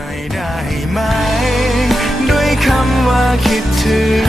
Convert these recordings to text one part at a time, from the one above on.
หน่อยได้ไหม ด้วยคำว่าคิดถึง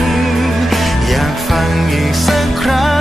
อยากฟังอีกสักครั้ง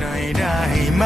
หน่อยได้ไหม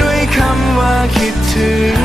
ด้วยคำว่าคิดถึง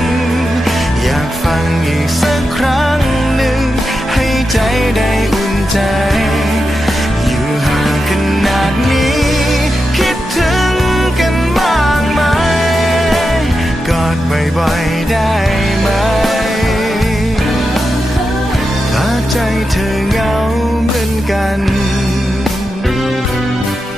อยากฟังอีกสักครั้งหนึ่ง ให้ใจได้อุ่นใจ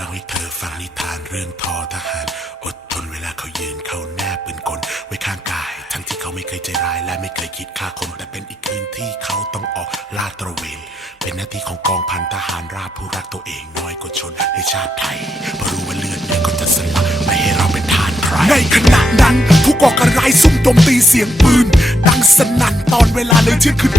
เล่าให้เธอฟังนิทานเรื่องทอทหาร อดทนเวลาเขายืนเขาแนบปืนกลไว้ข้างกาย ทั้งที่เขาไม่เคยใจร้ายและไม่เคยคิดฆ่าคน แต่เป็นอีกคืนที่เขาต้องออกลาดตระเวน เป็นหน้าที่ของกองพันทหารราบผู้รักตัวเองน้อยกว่าชนในชาติไทยเพราะรู้ว่าเลือดเนี่ยก็จะสลักไม่ให้เราเป็นทานใครในขณะนั้นผู้ก่อการร้ายซุ่มโจมตีเสียงปืน ดังสนั่นตอนเวลาเลยเที่ยงคืน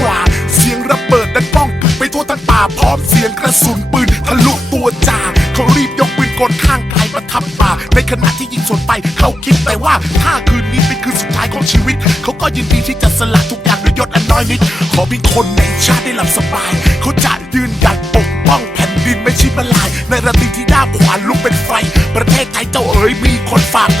กว่า เสียงระเบิดดังป้องไปทั่วทั้งป่าพร้อมเสียงกระสุนปืนทะลุตัวจ่า เขารีบยกปืนกลข้างกายมาทับป่าในขณะที่ยิงสวนไป เขาคิดแต่ว่า ถ้าคืนนี้เป็นคืนสุดท้ายของชีวิต เขาก็ยินดีที่จะสละทุกอย่างด้วยยศอันน้อยนิด ขอเพียงคนในชาติได้หลับสบาย เขาจะยืนหยัดปกป้องแผ่นดินไม่ชิบลาย ในระตีที่ด้าขวานลุกเป็นไฟ ประเทศไทยเจ้าเอ๋ยมีคนฝากเพ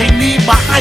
ลงนี้มาให้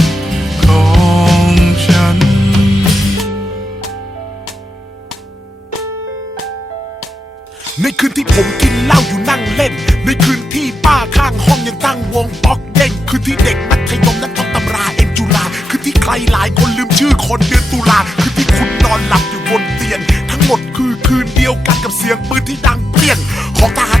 ในคืนที่ผมกินเหล้าอยู่นั่งเล่น ในคืนที่ป้าข้างห้องยังตั้งวงป๊อกเด้งคืนที่เด็กมัธยมนั้นท่องตำราเอ็นจุฬาคืนที่ใครหลายคนลืมชื่อคนเดือนตุลาคืนที่คุณนอนหลับอยู่บนเตียง ทั้งหมดคือคืนเดียวกันกับเสียงปืนที่ดังเปรี้ยงของทหาร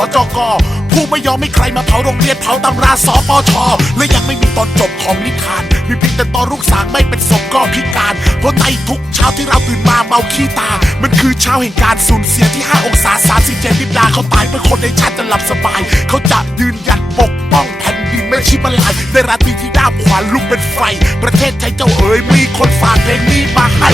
อต้านขอจอกอผู้ไม่ยอมให้ใครมาเผาโรงเรียนเผาตำราสปชและยังไม่มีตอนจบของนิทาน มีเพียงแต่ตอนลูกสางไม่เป็นศพก็พิการ เพราะในทุกเช้าที่เราตื่นมาเมาขี้ตา มันคือเช้าแห่งการสูญเสียที่ 5 องศา37ลิบดาเขาตายเพื่อคนในชาติจะหลับสบาย เขาจะยืนหยัดปกป้องแผ่นดินไม่ชิบลายในราตรีที่ด้ามขวานลุกเป็นไฟ ประเทศไทยเจ้าเอ๋ยมีคนฝากเพลงนี้มาให้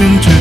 รง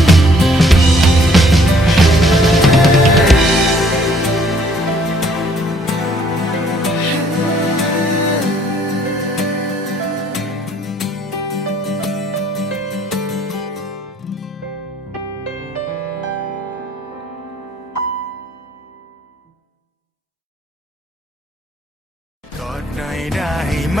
หน่ได้ไหม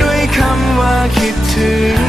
ด้วยคำว่าคิดถึง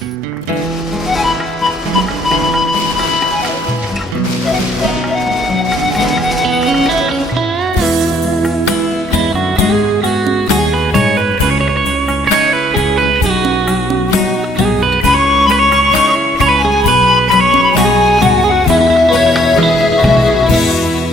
ต้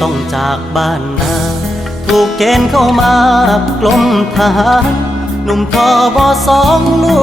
องจากบ้านนา ถูกเกณฑ์เข้ามากลมทหาร หนุ่มทอบอสองลู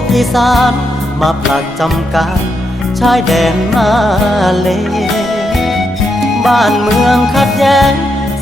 กอีสาน มาผลัดจำการชายแดนมาเล บ้านเมืองขัดแย้ง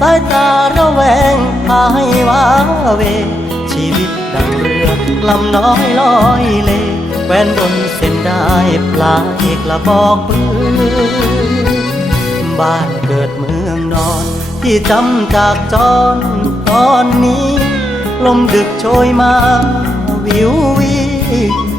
สายตาระแวงพาให้ว้าเว ชีวิตดังเรือลำน้อยลอยเลแวนบนเส้นได้ปลายกระบอกปืนบ้านเกิดเมืองนอน ที่จำจากจรตอนนี้ ลมดึกโชยมาวิววี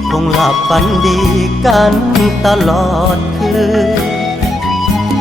คงหลับฝันดีกันตลอดคืน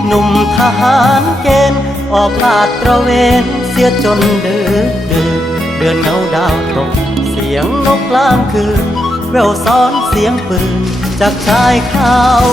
หนุ่มทหารเกณฑ์ออกลาดตระเวนเสียจนดึกดื่นเดือนเงาดาวตกเสียงนกกลางคืนแววซ้อนเสียงปืนจากชายข้าว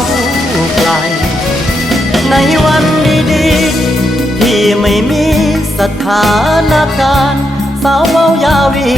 ไกล ในวันดีๆ ที่ไม่มีสถานการณ์ สาวเว้ายาวี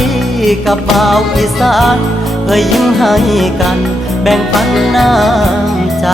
กับบ่าวอีสานเคยยิ้มให้กันแบ่งปันน้ำใจ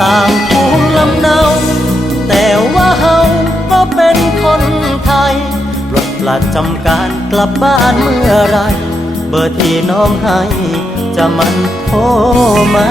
ต่างภูมิลำเนา แต่ว่าเฮาก็เป็นคนไทยปลดประจำการกลับบ้านเมื่อไร เบอร์ที่น้องให้ จะมันโทรมา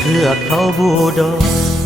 เทือเขาบูโด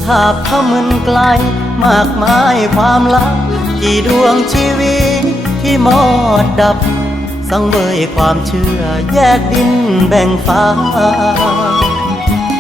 ทาบทะมึนไกล มากมายความลับ กี่ดวงชีวิตที่มอดดับ สังเวยความเชื่อแยกดินแบ่งฟ้า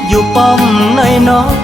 อยู่ป้อมในนอย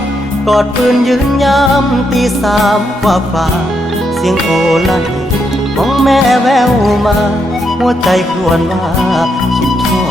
กอดปืนยืนยามตีสามกว่าฝ่า เสียงโอลั่นของแม่แววมา หัวใจครวญว่าคิดทอ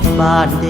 ดบ้านเด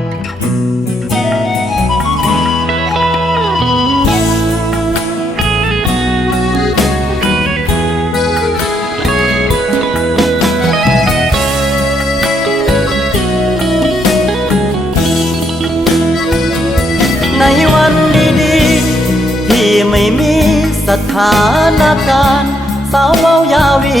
สถานการณ์สาวเว้ายาวี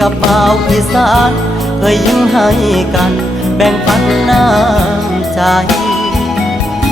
กับเบ่าอีสานเคยยิ้มให้กันแบ่งปันน้ำใจ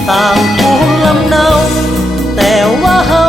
ต่างภูมิลำเนา แต่ว่าเฮา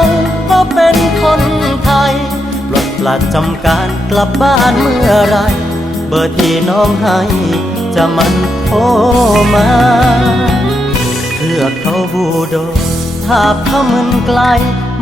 ก็เป็นคนไทยปลดประจำการกลับบ้านเมื่อไรเบอร์ที่น้องให้จะมันโทรมาเทือเขาบูโด ทาบทะมึนไกล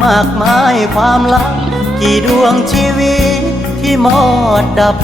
มากมายความลับ กี่ดวงชีวิตที่มอดดับ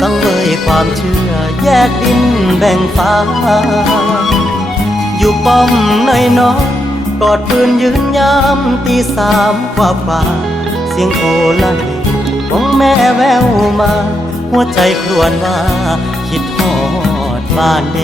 สังเวยความเชื่อแยกดินแบ่งฟ้า อยู่ป้อมในน้อยกอดปืนยืนยามตีสามกว่าฝ่า เสียงโอลั่นของแม่แววมา หัวใจครวญว่า คิดทอดบ้านเด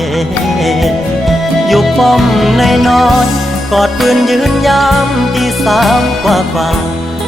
อยู่ป้อมในน้อย กอดปืนยืนยามตีสามกว่าฝ่า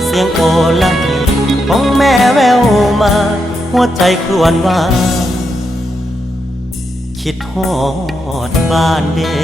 เสียงโอลั่นของแม่แววมา หัวใจครวญว่า คิดหอดบ้านเด้